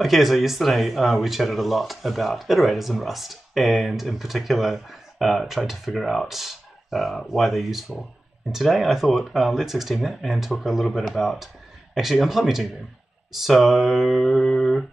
Okay, so yesterday uh, we chatted a lot about iterators in Rust, and in particular, uh, tried to figure out uh, why they're useful. And today I thought uh, let's extend that and talk a little bit about actually implementing them. So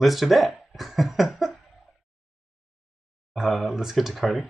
let's do that. Uh, let's get to coding.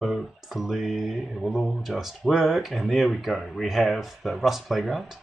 Hopefully it will all just work. And there we go. We have the Rust playground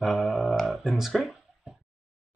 uh, in the screen.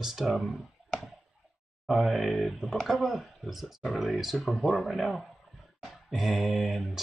Just um, hide the book cover because it's not really super important right now. And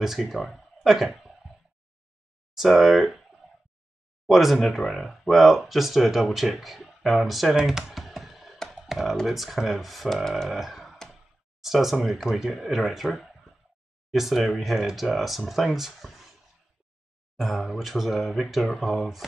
let's get going. Okay. So what is an iterator? Well, just to double check our understanding, uh, let's kind of uh, start something that we can iterate through. Yesterday we had uh, some things, uh, which was a vector of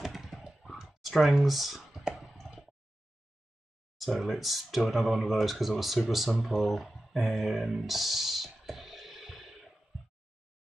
strings. So let's do another one of those because it was super simple and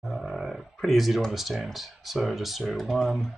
uh, pretty easy to understand. So just do one,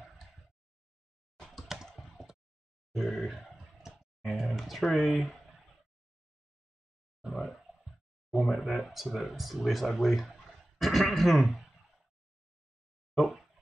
two, and three. I might format that so that it's less ugly. oh,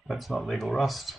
that's not legal rust.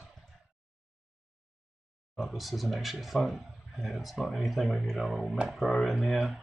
Oh, this isn't actually a font. It's not anything. We need a little macro in there.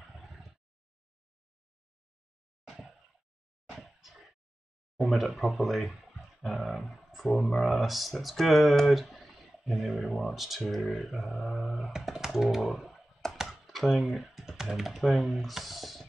Format it properly. Um, us, that's good. And then we want to uh, for thing and things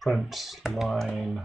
print line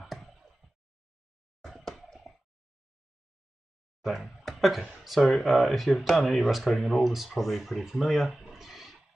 thing. Okay, so uh, if you've done any Rust coding at all, this is probably pretty familiar.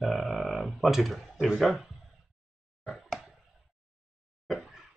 Uh, one, two, three. There we go.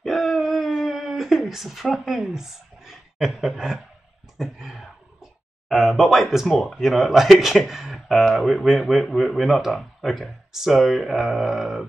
Yay! Surprise! Uh, but wait, there's more. You know, like uh, we, we, we, we're not done. Okay, so uh,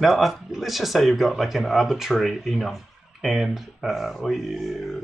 now I've, let's just say you've got like an arbitrary enum, and uh, we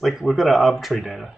like we've got our arbitrary data,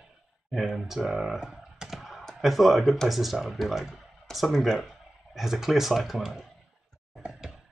and uh, I thought a good place to start would be like something that has a clear cycle in it.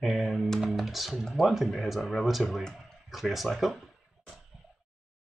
And one thing that has a relatively clear cycle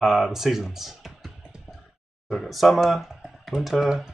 are the seasons. So we've got summer, winter,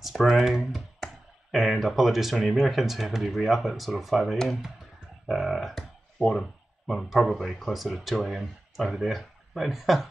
spring, and apologies to any Americans who happen to be up at sort of 5 a.m. Uh, autumn, well, probably closer to 2 a.m. over there right now.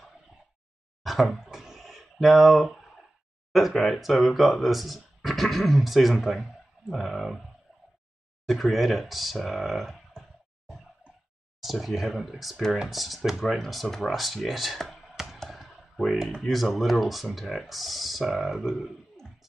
um, now, that's great. So we've got this season thing. Uh, to create it, uh, so if you haven't experienced the greatness of Rust yet, we use a literal syntax. Uh, the,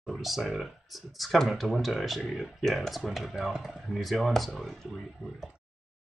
I'll just say that it's, it's, coming up to winter actually. Yeah, it's winter now in New Zealand, so we, we,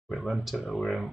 we're, winter, we're in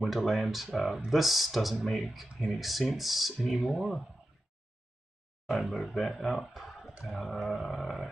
winterland. Uh, this doesn't make any sense anymore. I move that up. Uh,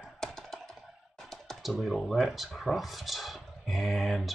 delete all that craft and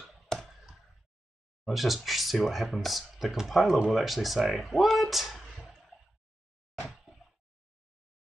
Let's just see what happens. The compiler will actually say, what?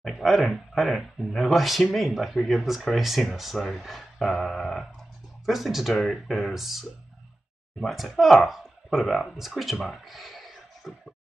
Like, I don't, I don't know what you mean. Like, we get this craziness. So, uh, first thing to do is you might say, oh, what about this question mark?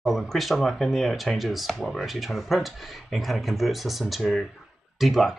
Following question mark in there, it changes what we're actually trying to print and kind of converts this into debug.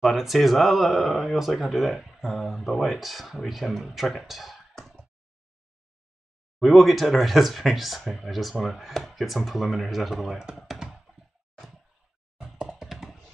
But it says, oh, you also can't do that. Uh, but wait, we can trick it. We will get to iterators very soon. I just want to get some preliminaries out of the way.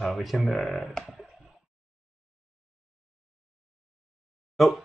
Uh, we can... Uh... Oh!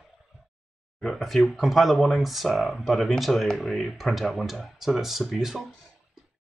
A few compiler warnings, uh, but eventually we print out winter. So that's super useful.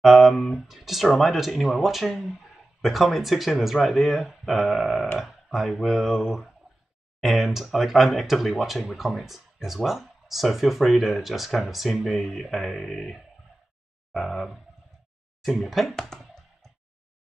Um, just a reminder to anyone watching, the comment section is right there. Uh, I will... And like I'm actively watching the comments as well. So feel free to just kind of send me a um, send me a ping,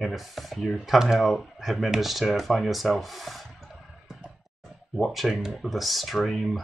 and if you somehow have managed to find yourself watching the stream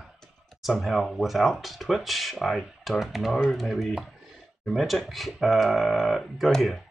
somehow without Twitch, I don't know, maybe your magic, uh, go here.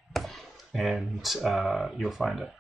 and uh, you'll find it.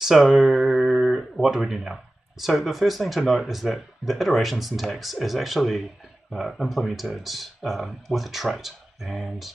So what do we do now? So the first thing to note is that the iteration syntax is actually uh, implemented um, with a trait. And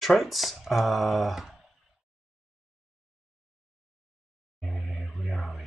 traits are... Where are we?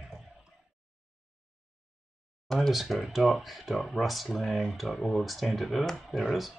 I just go doc.rustlang.org standard editor. There it is.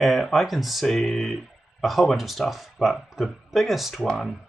And I can see a whole bunch of stuff, but the biggest one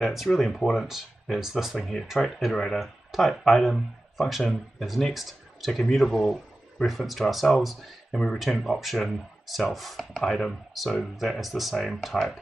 that's really important is this thing here, trait iterator, type item, function is next, take a mutable reference to ourselves, and we return option self item, so that is the same type.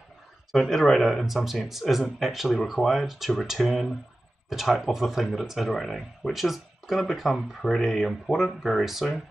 So an iterator, in some sense, isn't actually required to return the type of the thing that it's iterating, which is going to become pretty important very soon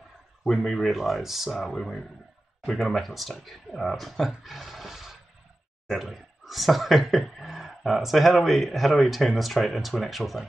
when we realize uh, when we we're going to make a mistake. Uh, sadly. So, uh, so how do we how do we turn this trait into an actual thing?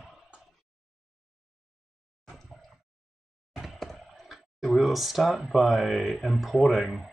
So we'll start by importing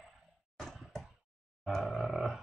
uh,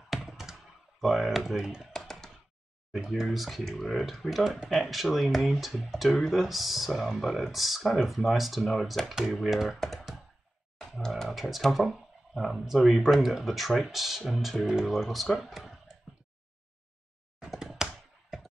via the the use keyword. We don't actually need to do this, um, but it's kind of nice to know exactly where uh, our traits come from. Um, so we bring the, the trait into local scope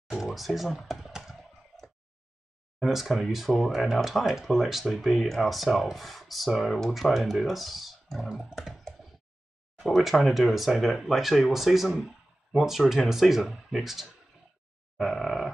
for season. And that's kind of useful. And our type will actually be ourself. So we'll try and do this. Um, what we're trying to do is say that actually, well, season wants to return a season next. Uh,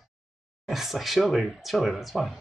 it's like surely, surely that's fine.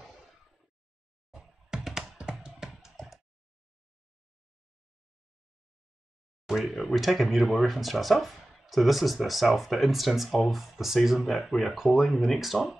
we, we take a mutable reference to ourself. So this is the self, the instance of the season that we are calling the next on.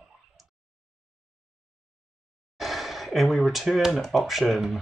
And we return option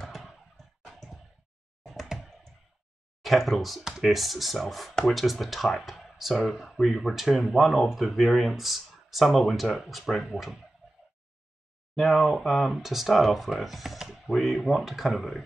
capitals S self, which is the type. So we return one of the variants summer, winter, spring, autumn. Now, um, to start off with, we want to kind of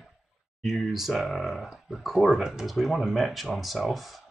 use uh, the core of it is we want to match on self.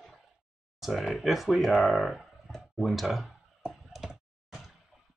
So if we are winter,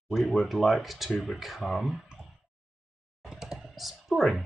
we would like to become spring.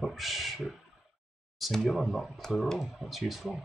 Oh shit. Singular, not plural. That's useful.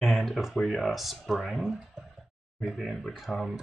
And if we are spring, we then become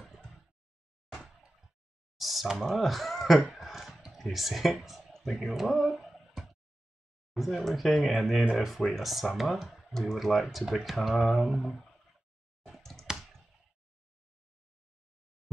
summer. you see, thinking, what? Is that working? And then if we are summer, we would like to become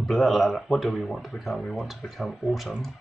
blah, blah, blah. What do we want to become? We want to become autumn.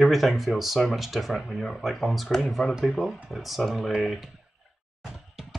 Everything feels so much different when you're like on screen in front of people. It's suddenly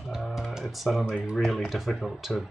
uh, it's suddenly really difficult to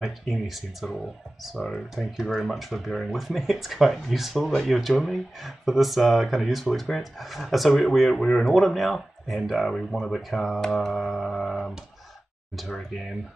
make any sense at all. So thank you very much for bearing with me. It's quite useful that you've joined me for this uh, kind of useful experience. Uh, so we, we're, we're in autumn now, and uh, we want to become winter again.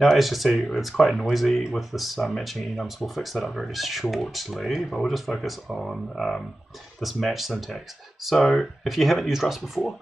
Now, as you see, it's quite noisy with this uh, matching enums. We'll fix that up very shortly, but we'll just focus on um, this match syntax. So if you haven't used Rust before,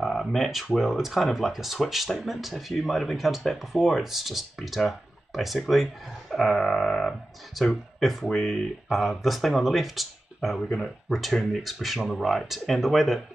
uh, match will, it's kind of like a switch statement if you might have encountered that before. It's just beta basically. Uh, so if we, uh, this thing on the left, uh, we're going to return the expression on the right. And the way that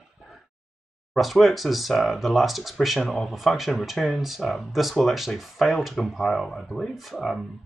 Rust works is uh, the last expression of a function returns. Um, this will actually fail to compile, I believe. Um,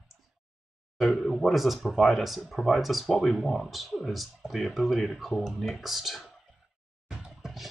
so what does this provide us? It provides us what we want is the ability to call next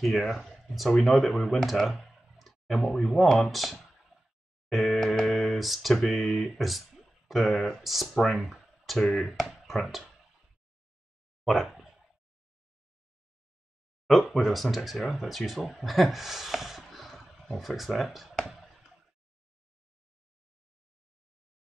here and so we know that we're winter, and what we want is to be is the spring to print. What happened? Oh, we've got a syntax error. That's useful. we'll fix that.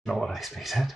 Not what I expected.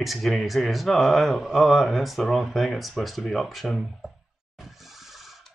Executing execution. No, oh, oh, that's the wrong thing. It's supposed to be option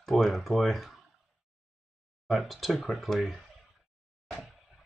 boy oh boy. But too quickly,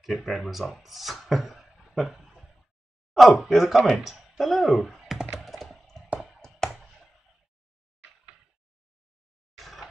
get bad results. oh, there's a comment. Hello.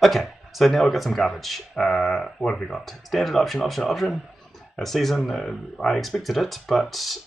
Okay, so now we've got some garbage. Uh, what have we got? Standard option, option, option. A season, uh, I expected it, but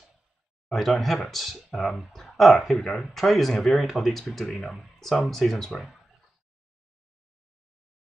I don't have it. Um, ah, here we go. Try using a variant of the expected enum. Some season spring.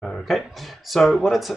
Okay, so what it's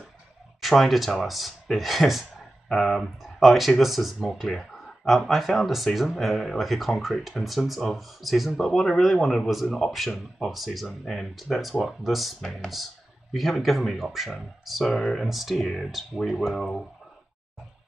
trying to tell us is, um, oh, actually, this is more clear. Um, I found a season, uh, like a concrete instance of season, but what I really wanted was an option of season, and that's what this means. You haven't given me option, so instead we will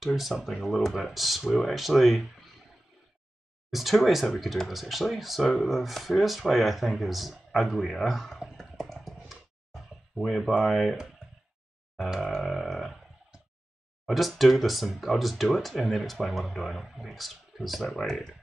do something a little bit. We'll actually there's two ways that we could do this actually. So the first way I think is uglier, whereby uh, I'll just do this and I'll just do it and then explain what I'm doing next because that way you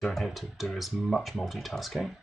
don't have to do as much multitasking.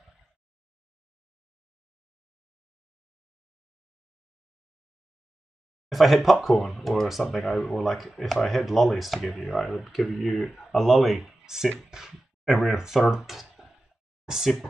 If I had popcorn or something, I, or like if I had lollies to give you, I would give you a lolly sip every third sip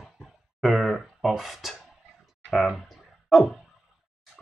per oft. Um, oh,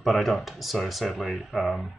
but I don't. So sadly, um,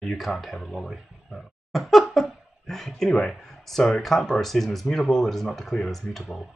you can't have a lolly. No. anyway, so can't borrow season is mutable. It is not declared as mutable.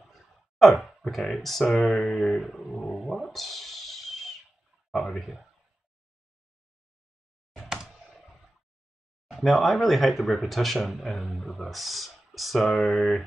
Oh, okay. So what? Oh, over here. Now, I really hate the repetition in this. So,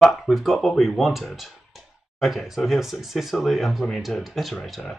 but we've got what we wanted. Okay, so we have successfully implemented iterator.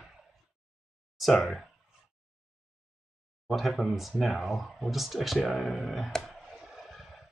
So, what happens now? We'll just actually, uh,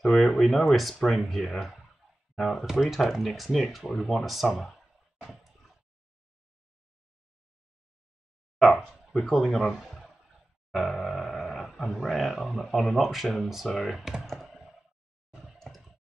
so we, we know we're spring here. Now, if we type next next, what we want is summer. Oh, we're calling it on uh, on, on, on an option, so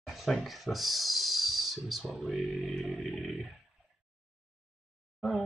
I think this is what we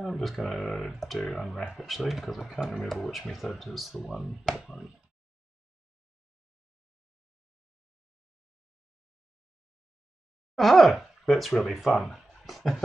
I'm just going to do unwrap actually, because I can't remember which method is the one. one. Ah, that's really fun.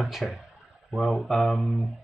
okay, well, um,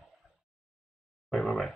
wait, wait, wait.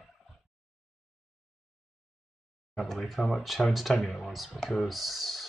I can't believe how much, how entertaining it was, because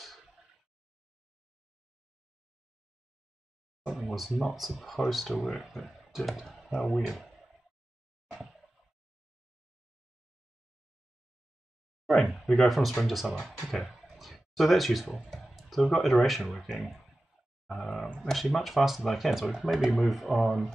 Something was not supposed to work, but did. How weird. Spring. We go from spring to summer. Okay. So that's useful. So we've got iteration working. Um, actually much faster than I can. So we can maybe move on.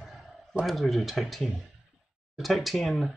What happens if we do take 10? To take 10,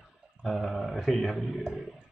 uh, here you have a,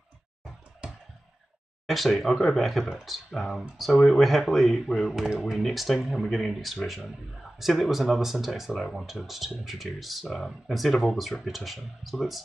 Actually, I'll go back a bit. Um, so we're, we're happily, we're, we're, we're, nexting and we're getting a next division. I said that was another syntax that I wanted to introduce um, instead of all this repetition. So that's,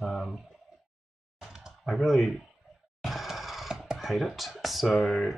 um, I really hate it. So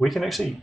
we can actually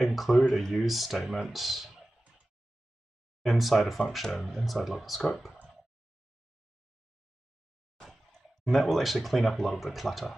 include a use statement inside a function, inside local scope. And that will actually clean up a lot of the clutter.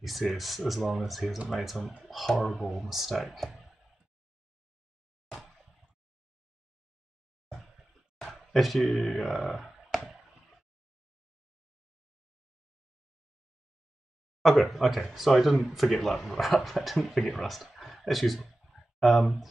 He says, as long as he hasn't made some horrible mistake. If you uh, Oh, good. Okay, so I didn't forget I didn't forget Rust. That's useful. Um,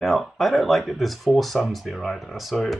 now, I don't like that there's four sums there either. So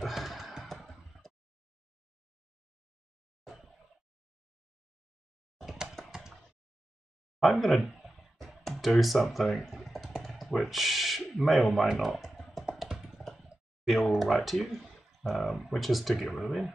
I'm going to do something which may or may not feel right to you, um, which is to get rid of them.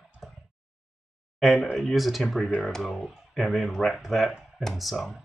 And use a temporary variable and then wrap that in Some.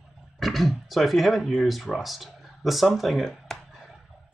so if you haven't used Rust, the Some thing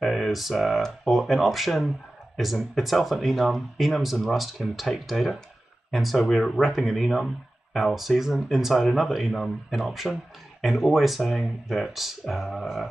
is, uh, or an option is an, itself an enum. Enums in Rust can take data. And so we're wrapping an enum, our season, inside another enum, an option and always saying that uh,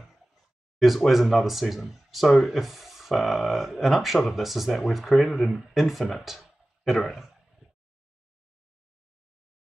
there's always another season. So if uh, an upshot of this is that we've created an infinite iterator.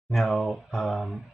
Now, um,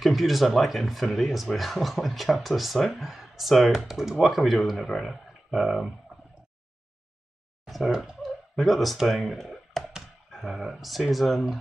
computers don't like infinity, as we'll encounter soon. So, what can we do with an iterator? Um, so, we've got this thing, uh, season,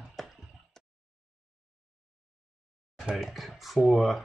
take four,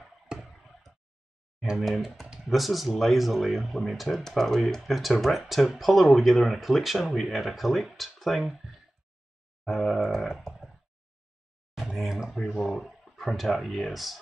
and then this is lazily implemented, but we to wrap to pull it all together in a collection, we add a collect thing, uh, and then we will print out years.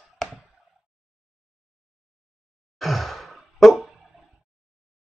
oh,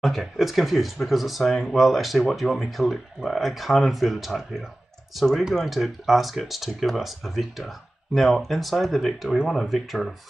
okay, it's confused because it's saying, well, actually, what do you want me collect? Well, I can't infer the type here. So we're going to ask it to give us a vector. Now, inside the vector, we want a vector of,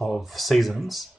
of seasons,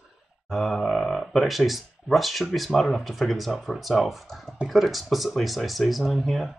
uh, but actually Rust should be smart enough to figure this out for itself. We could explicitly say season in here,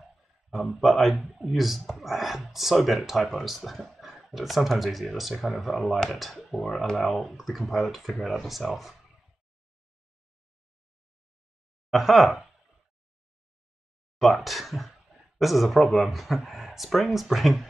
um, but I use uh, so bad at typos that it's sometimes easier just to kind of elide it or allow the compiler to figure it out itself. Aha! But this is a problem. spring, spring.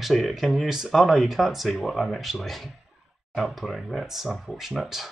Actually, can you? Oh no, you can't see what I'm actually outputting. That's unfortunate.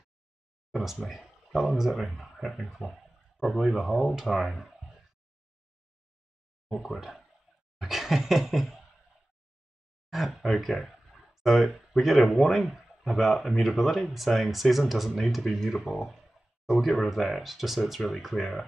Goodness me. How long has that been happening for? Probably the whole time. Awkward. Okay. okay. So we get a warning about immutability saying season doesn't need to be mutable. So we'll get rid of that just so it's really clear.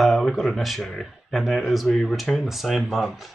Uh, we've got an issue, and that is we return the same month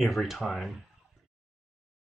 every time.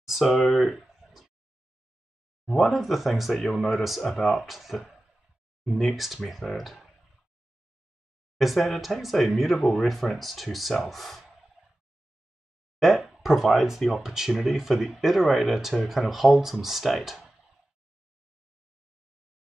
So one of the things that you'll notice about the next method is that it takes a mutable reference to self. That provides the opportunity for the iterator to kind of hold some state.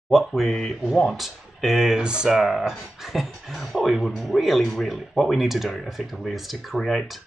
What we want is uh, what we would really, really, what we need to do effectively is to create.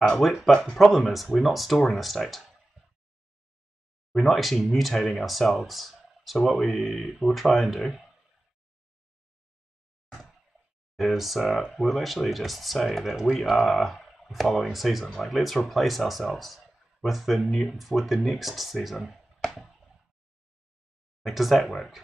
Uh, but the problem is we're not storing the state we're not actually mutating ourselves. So what we will try and do is uh, we'll actually just say that we are the following season. Like let's replace ourselves with the new with the next season. Like does that work?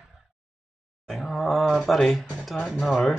Saying, oh buddy, I don't know.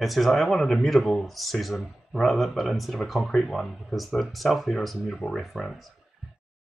It says I wanted a mutable season rather but instead of a concrete one because the self here is a mutable reference.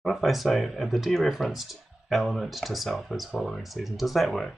What if I say the dereferenced element to self is following season? Does that work?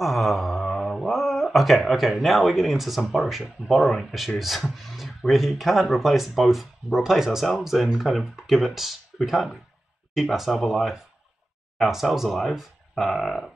Ah, what? Okay, okay. Now we're getting into some borrowing issues, where he can't replace both replace ourselves and kind of give it. We can't keep ourselves alive, ourselves alive, uh,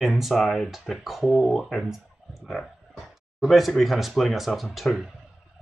inside the core, and uh, we're basically kind of splitting ourselves in two.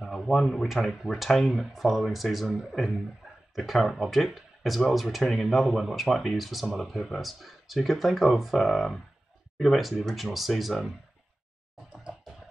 Uh, one, we're trying to retain following season in the current object, as well as returning another one which might be used for some other purpose. So you could think of, um, we go back to the original season,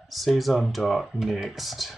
season dot next.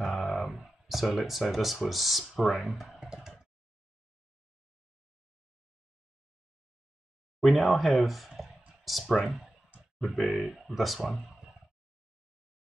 Um, so let's say this was spring. We now have spring, would be this one.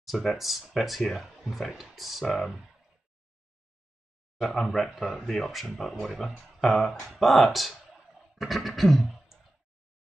So that's that's here. In fact, it's um, unwrap the, the option, but whatever. Uh, but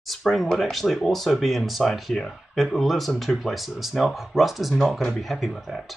Spring would actually also be inside here. It lives in two places. Now, Rust is not going to be happy with that.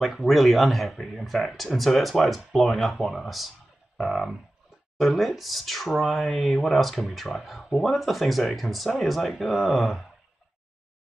Like, really unhappy, in fact. And so that's why it's blowing up on us. Um, so let's try, what else can we try? Well, one of the things that it can say is like, oh,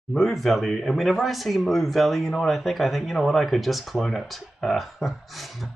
move value. And whenever I see move value, you know what I think? I think, you know what, I could just clone it. Uh,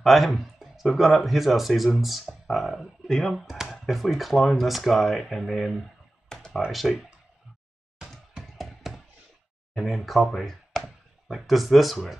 I am. So we've gone up, here's our seasons. Uh, you know, if we clone this guy and then uh, actually, and then copy, like, does this work?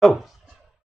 Oh,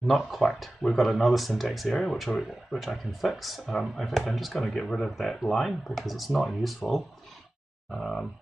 not quite. We've got another syntax error which, we, which I can fix. Um, in fact, I'm just going to get rid of that line because it's not useful. Um,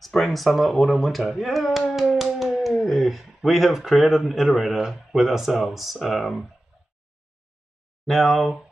Spring, summer, autumn, winter. Yay! Yay! We have created an iterator with ourselves. Um, now,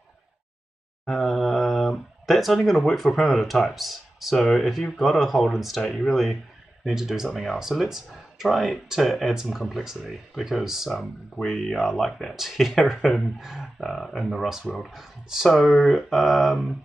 um, that's only going to work for primitive types. So if you've got a Holden state, you really need to do something else. So let's try to add some complexity because um, we are like that here in, uh, in the Rust world. So um,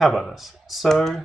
how about this? So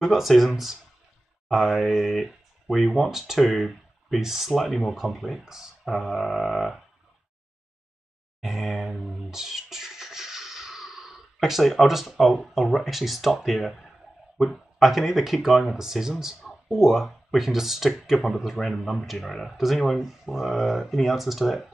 we've got seasons. I we want to be slightly more complex, uh, and actually, I'll just I'll, I'll actually stop there. I can either keep going with the seasons, or we can just stick skip onto this random number generator. Does anyone uh, any answers to that?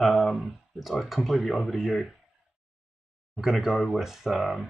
Um, it's completely over to you. I'm going to go with, um,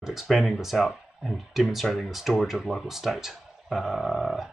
with expanding this out and demonstrating the storage of local state. Uh,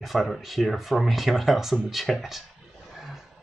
if I don't hear from anyone else in the chat.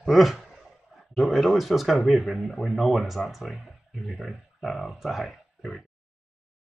It always feels kind of weird when, when no one is answering anything. Uh, but hey.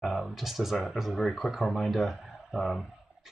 Um, just as a, as a very quick reminder, um,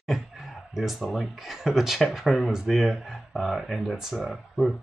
there's the link. the chat room is there, uh, and it's uh, we're,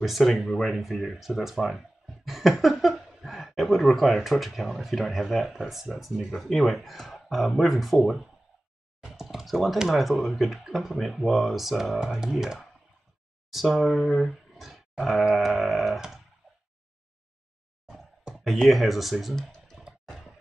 we're sitting, we're waiting for you, so that's fine. it would require a Twitch account if you don't have that. That's that's negative. Anyway, uh, moving forward. So one thing that I thought we could implement was uh, a year. So uh, a year has a season.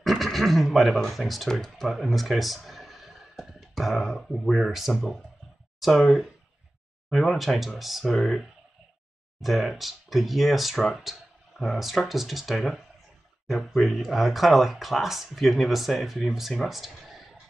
Might have other things too, but in this case, uh, we're simple. So we want to change this so that the year struct, uh, struct is just data, that we are kind of like a class if you've never seen if you've never seen Rust.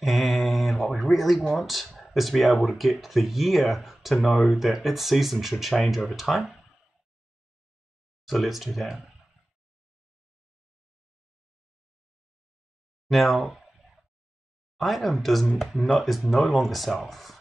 And what we really want is to be able to get the year to know that its season should change over time. So let's do that. Now, item does not is no longer self.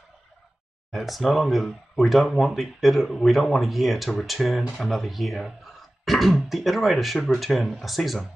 It's no longer we don't want the we don't want a year to return another year. the iterator should return a season.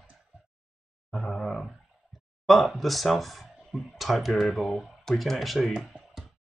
Uh, but the self type variable, we can actually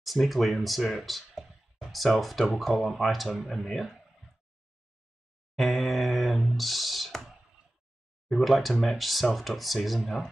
sneakily insert self double colon item in there. And we would like to match self.season now.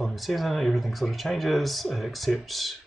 Following season, everything sort of changes except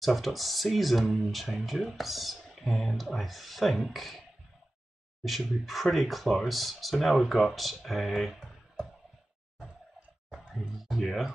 self.season changes. And I think we should be pretty close. So now we've got a year.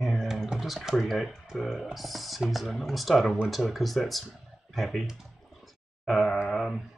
And I'll just create the season. We'll start in winter because that's happy. Um,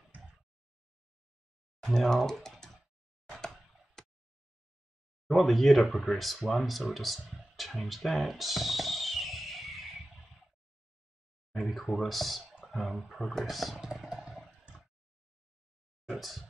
now, we want the year to progress one, so we'll just change that. Maybe call this um, progress. That's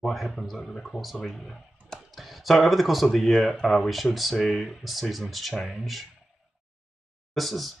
what happens over the course of a year. So over the course of the year, uh, we should see the seasons change. This is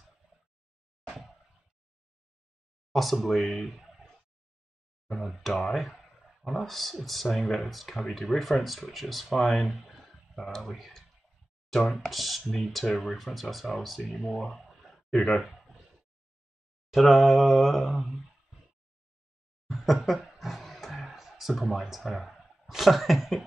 possibly going to die on us. It's saying that it can't be dereferenced, which is fine. Uh, we don't need to reference ourselves anymore. Here we go. Ta-da! Simple minds, I know.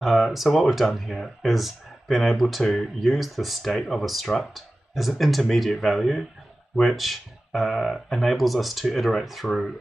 uh, so what we've done here is been able to use the state of a struct as an intermediate value, which uh, enables us to iterate through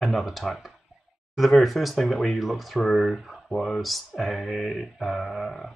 another type. The very first thing that we looked through was a uh,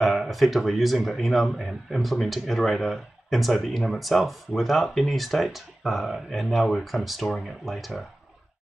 uh, effectively using the enum and implementing iterator inside the enum itself without any state, uh, and now we're kind of storing it later.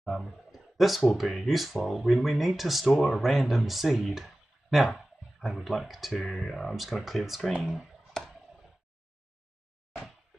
Um, this will be useful when we need to store a random seed. Now, I would like to, uh, I'm just going to clear the screen.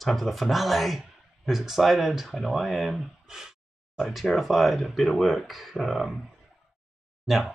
Time for the finale. Who's excited? I know I am. I'm terrified, a bit of work. Um, now,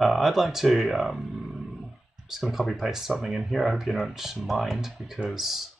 uh, I'd like to, um, just going to copy paste something in here. I hope you don't mind because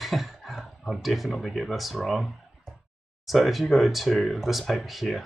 I'll definitely get this wrong. So if you go to this paper here,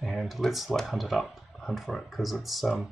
and let's like hunt it up, hunt for it, because it's um,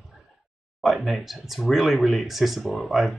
quite neat. It's really, really accessible. I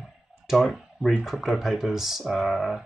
don't read crypto papers uh,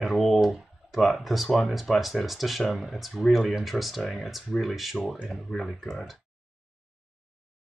at all, but this one is by a statistician. It's really interesting. It's really short and really good.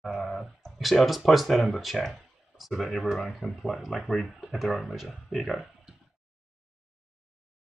Uh, actually, I'll just post that in the chat so that everyone can play, like read at their own leisure. There you go.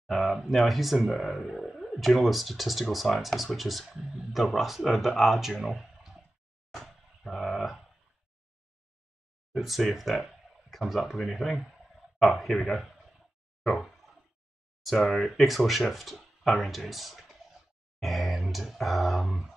Uh, now he's in the Journal of Statistical Sciences, which is the uh, the R journal. Uh, let's see if that comes up with anything. Oh, here we go. So Xorshift RNGs. And um,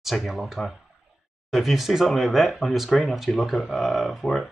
it's taking a long time. So if you see something like that on your screen after you look at, uh, for it,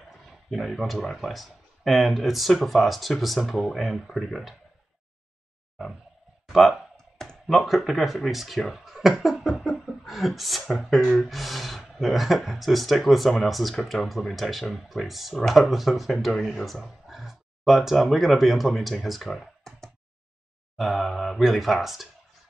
you know you've gone to the right place and it's super fast, super simple, and pretty good. Um, but not cryptographically secure. so, uh, so stick with someone else's crypto implementation, please, rather than doing it yourself. But um, we're going to be implementing his code uh, really fast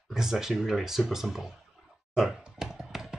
because it's actually really super simple. So,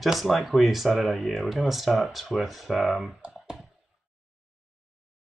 just like we started our year, we're going to start with um,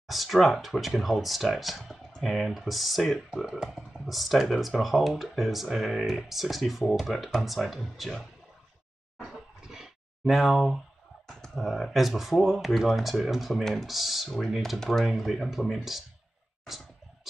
a struct which can hold state. And the, set, the, state that it's going to hold is a 64-bit unsigned integer. Now, uh, as before, we're going to implement, we need to bring the implement,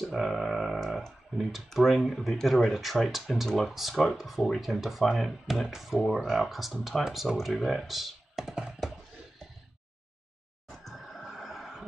uh, we need to bring the iterator trait into local scope before we can define it for our custom type, so we'll do that.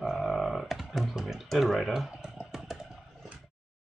uh, implement iterator,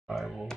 I will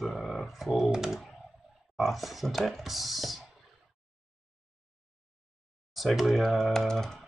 the full path syntax. Marsaglia.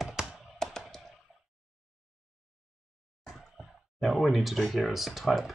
Now all we need to do here is type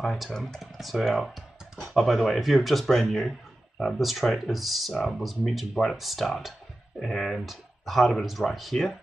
item. So our, oh by the way, if you're just brand new, um, this trait is um, was mentioned right at the start, and the heart of it is right here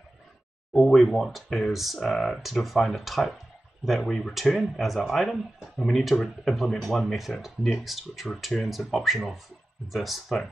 all we want is uh, to define a type that we return as our item, and we need to implement one method next, which returns an option of this thing.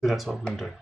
So that's what we're going to do.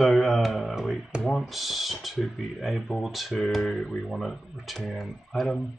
So uh, we want to be able to, we want to return item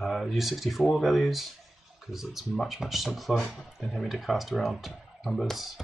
uh, U64 values because it's much, much simpler than having to cast around numbers.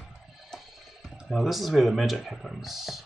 Now this is where the magic happens.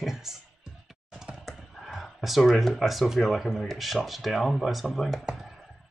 yes. I still really, I still feel like I'm going to get shot down by something.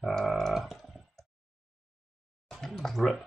Uh, writ,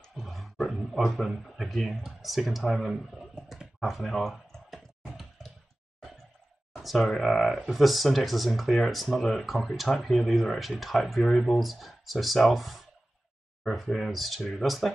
written open again, second time in half an hour. So uh, if this syntax isn't clear, it's not a concrete type here. These are actually type variables. So self refers to this thing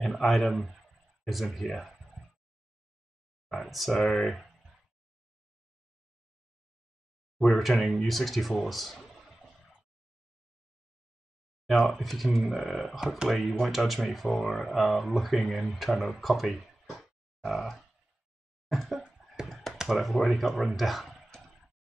And item is in here. Right, so we're returning U64s. Now, if you can, uh, hopefully you won't judge me for uh, looking and trying to copy uh, what I've already got written down.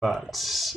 But it's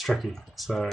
tricky, so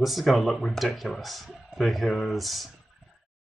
This is going to look ridiculous because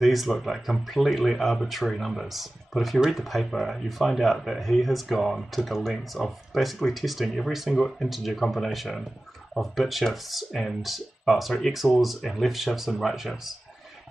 these look like completely arbitrary numbers. But if you read the paper, you find out that he has gone to the lengths of basically testing every single integer combination of bit shifts and, oh, sorry, XORs and left shifts and right shifts,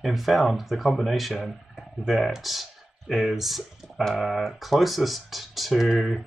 and found the combination that is uh, closest to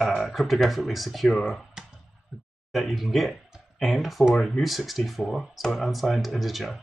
uh, cryptographically secure that you can get and for U64, so an unsigned integer,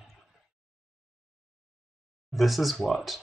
this is what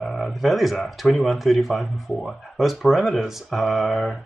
uh, the values are 21, 35, and 4. Those parameters are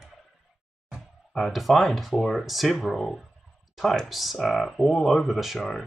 uh, defined for several types uh, all over the show.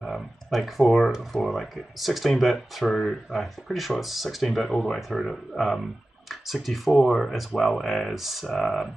Um, like for for like 16-bit through, I'm pretty sure it's 16-bit all the way through to um, 64, as well as um,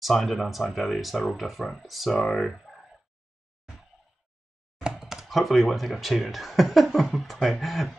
signed and unsigned values, they're all different. So hopefully you won't think I've cheated by,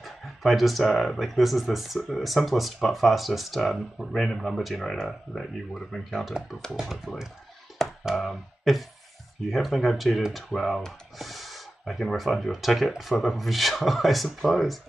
by just uh, like this is the simplest but fastest um, random number generator that you would have encountered before. Hopefully, um, if you have think I've cheated, well, I can refund your ticket for the show, I suppose.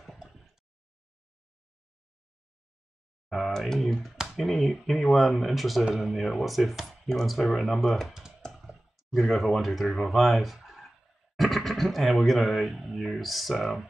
Uh, any any anyone interested in the what's their anyone's favorite number? I'm gonna go for one, two, three, four, five, and we're gonna use um,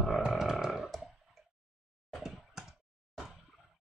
uh,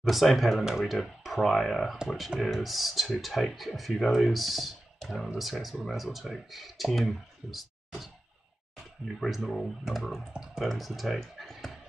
the same pattern that we did prior, which is to take a few values. And in this case, we may as well take 10, because a reasonable number of values to take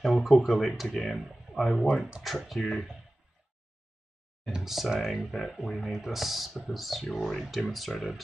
and we'll call collect again. I won't trick you in saying that we need this because you already demonstrated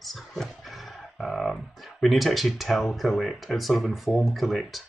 So, um, we need to actually tell collect and sort of inform collect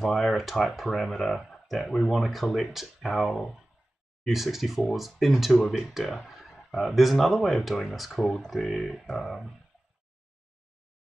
via a type parameter that we want to collect our U64s into a vector. Uh, there's another way of doing this called the, um,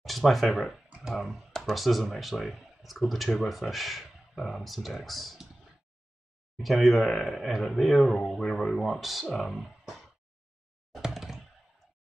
which is my favorite um, Rustism actually, it's called the turbofish um, syntax. We can either add it there or wherever we want. Um,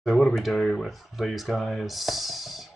so what do we do with these guys?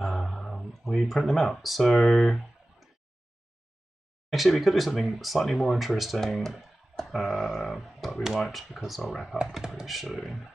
Um, we print them out. So actually we could do something slightly more interesting, uh, but we won't because I'll wrap up pretty soon.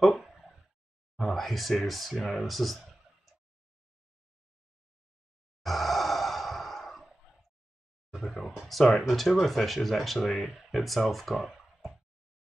Oh, oh, he says, you know, this is. Sorry, the turbofish is actually itself got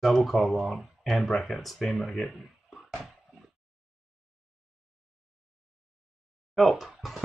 double colon and brackets. Then I get help.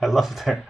I love that.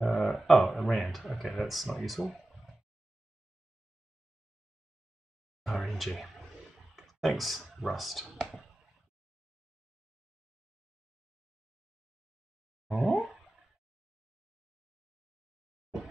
Uh, oh, a rand. Okay, that's not useful. RNG. Thanks, Rust.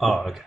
Oh, okay.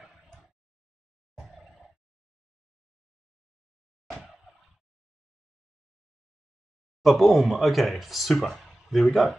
But boom, okay, super. There we go.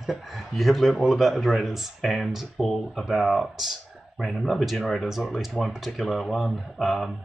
you have learned all about iterators and all about random number generators, or at least one particular one. Um,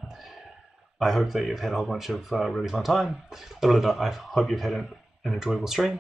I hope that you've had a whole bunch of uh, really fun time. I hope you've had an, an enjoyable stream.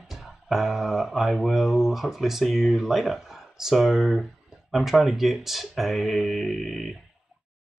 Uh, I will hopefully see you later. So I'm trying to get a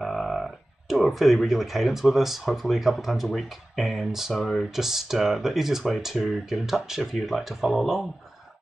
uh, do a fairly regular cadence with us, hopefully a couple times a week. And so just uh, the easiest way to get in touch if you'd like to follow along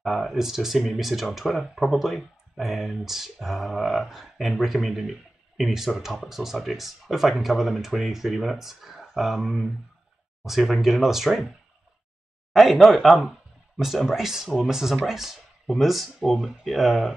uh, is to send me a message on Twitter, probably, and uh, and recommend any any sort of topics or subjects. If I can cover them in 20, 30 minutes, um, we'll see if I can get another stream. Hey, no, um, Mr. Embrace or Mrs. Embrace or Ms. or uh,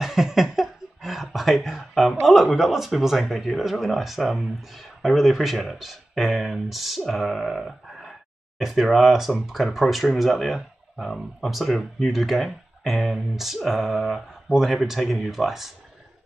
I um, oh look, we've got lots of people saying thank you. That's really nice. Um, I really appreciate it. And uh, if there are some kind of pro streamers out there, um, I'm sort of new to the game and uh, more than happy to take any advice.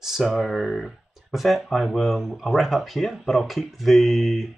So with that, I will I'll wrap up here, but I'll keep the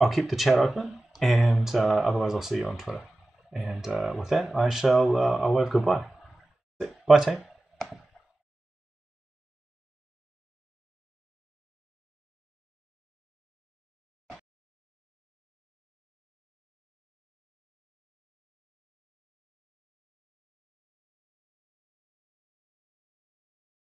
I'll keep the chat open, and uh, otherwise I'll see you on Twitter. And uh, with that, I shall uh, I'll wave goodbye. Bye, team.